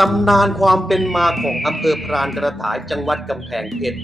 ตำนานความเป็นมาของอำเภอพรานกระต่ายจังหวัดกำแพงเพชร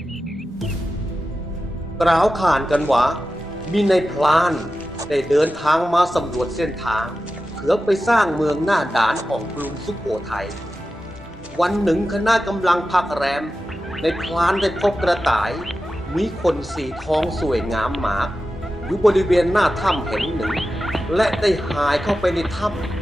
กล่าวขานกันว่ามีในพลานได้เดินทางมาสำรวจเส้นทางเพื่อไปสร้างเมืองหน้าด่านของกรุงสุโขทัยวันหนึ่งคณะกำลังพักแรม ในพลานได้พบกระต่าย มีขนสีทองสวยงามมาก อยู่บริเวณหน้าถ้ำแห่งหนึ่ง และได้หายเข้าไปในถ้ำ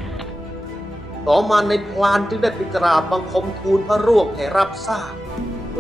ต่อมาในพลานจึงได้ไปกราบบังคมทูลพระร่วงให้รับทราบ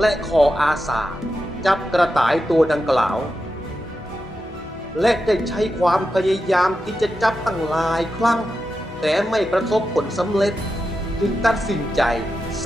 และขออาสา จับกระต่ายตัวดังกล่าว และได้ใช้ความพยายามที่จะจับตั้งหลายครั้ง แต่ไม่ประสบผลสำเร็จ จึงตัดสินใจ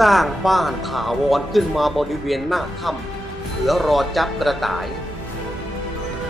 สร้างบ้านถาวรขึ้นมาบริเวณหน้าถ้ำเพื่อรอจับกระต่าย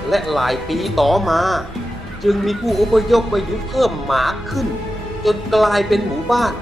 และหลายปีต่อมา จึงมีผู้อพยพมาอยู่เพิ่มมากขึ้น จนกลายเป็นหมู่บ้าน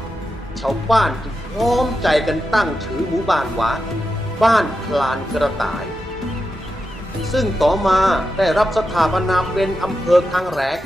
ชาวบ้านจึงพร้อมใจกันตั้งชื่อหมู่บ้านว่าบ้านพลานกระต่าย ซึ่งต่อมาได้รับสถาปนาเป็นอำเภอครั้งแรก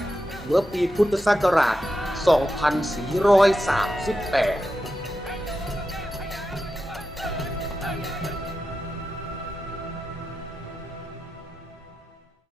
เมื่อปีพุทธศักราช 2438